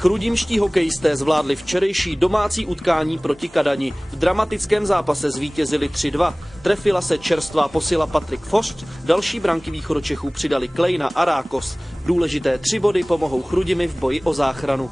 Chrudimští hokejisté zvládli včerejší domácí utkání proti Kadani. V dramatickém zápase zvítězili 3-2. Trefila se čerstvá posila Patrik Fost, další branky východočechů přidali Klejna a Rákos. Důležité tři body pomohou Chrudimi v boji o záchranu.